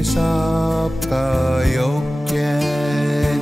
hesapta yokken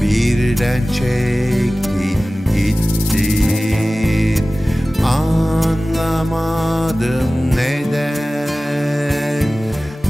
Birden çektin gittin. Anlamadım neden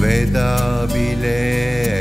Veda bile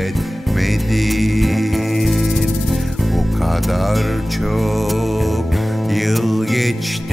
etmedin. O kadar çok yıl geçti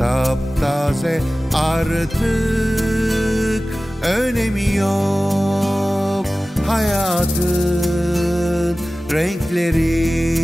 taptaze artık önemi yok. Hayatın renklerin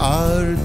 artık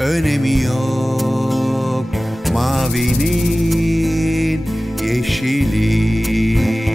önemi yok. Mavinin yeşilin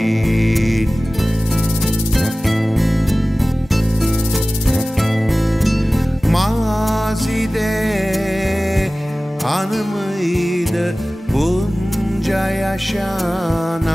anı mıydı bunca yaşananlar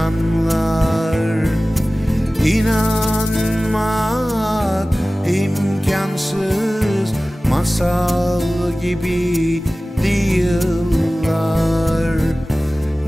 İnanmak imkansız masal gibi yıllar.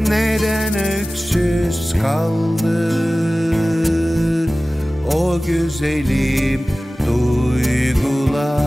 Neden öksüz kaldı o güzelim duygular?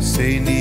Seni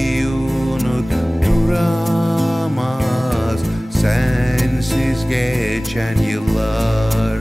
geçen yıllar.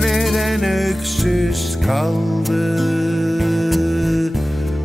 Neden öksüz kaldı?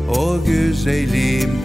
O güzelim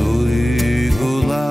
duygular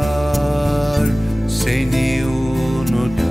Seni unutturamaz.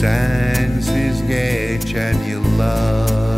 Sensiz geçen yıllar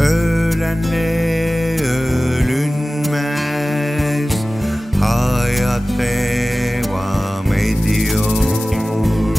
Ölenle ölünmez Hayat devam ediyor.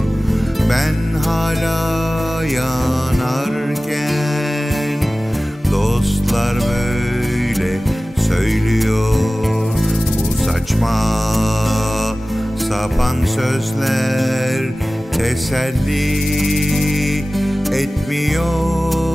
Ben hala yanarken Dostlar böyle söylüyor. Bu saçma sapan sözler Teselli etmiyor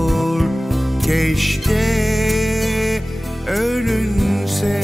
Keşke ölünse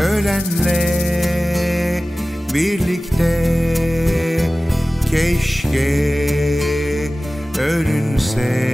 ölenle birlikte Keşke ölünse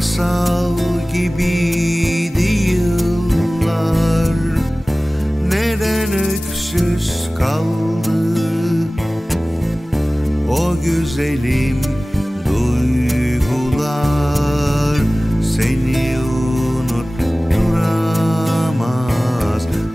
masal gibiydi yıllar Neden öksüz kaldı? O güzelim duygular seni unutturamaz.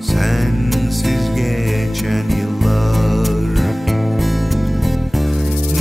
Sensiz geçen yıllar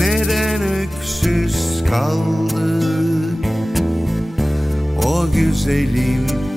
neden öksüz kaldı o güzelim